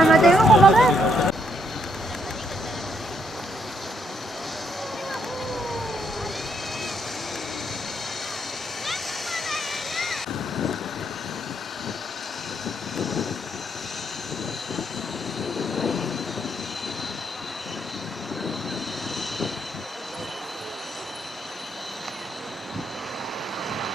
আমাদের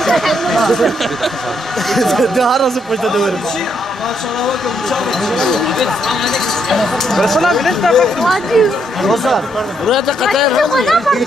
ni bang? Jangan kosong. Mana tu ke? Alias Zanim. Aquí. Mana tengok kau bagus. Daha nasıl poşete döverim. Waduh. Ozan. Buraya da katayım. Macam mana pada?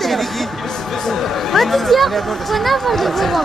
Macam siap. Mana pada semua?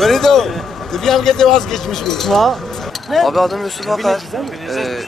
Ferido. Dünyam gete vazgeçmiş mi? Ha? Abi adım Yusuf Akar. Ee,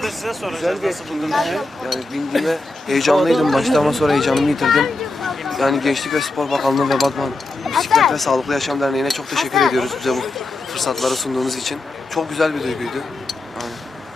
güzel bir etkinlik. Yani bindiğime heyecanlıydım başta ama sonra heyecanımı yitirdim. Yani Gençlik ve Spor Bakanlığı ve Batman Bisiklet ve Sağlıklı Yaşam Derneği'ne çok teşekkür ediyoruz bize bu fırsatları sunduğunuz için. Çok güzel bir duyguydu. Yani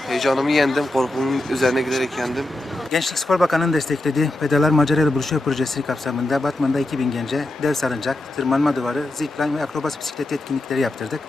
heyecanımı yendim, korkumun üzerine giderek yendim. Gençlik Spor Bakanı'nın desteklediği Pedalar Macerayla Buluşuyor projesi kapsamında Batman'da 2000 gence dev salıncak, tırmanma duvarı, zipline ve akrobas bisiklet etkinlikleri yaptırdık.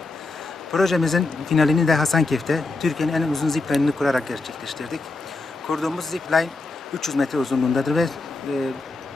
Projemizin finalini de Hasankeyf'te Türkiye'nin en uzun zipline'ını kurarak gerçekleştirdik. Kurduğumuz zipline 300 metre uzunluğundadır ve e,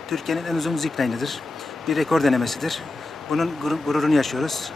Türkiye'nin en uzun zipline'ıdır. Bir rekor denemesidir. Bunun gurur- gururunu yaşıyoruz.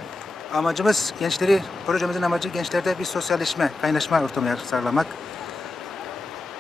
Amacımız gençleri, projemizin amacı gençlerde bir sosyalleşme, kaynaşma ortamı sağlamak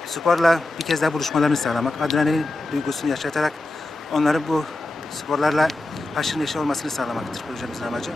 sporla bir kez daha buluşmalarını sağlamak, adrenalin duygusunu yaşatarak onları bu sporlarla haşır neşir olmasını sağlamaktır projemizin amacı.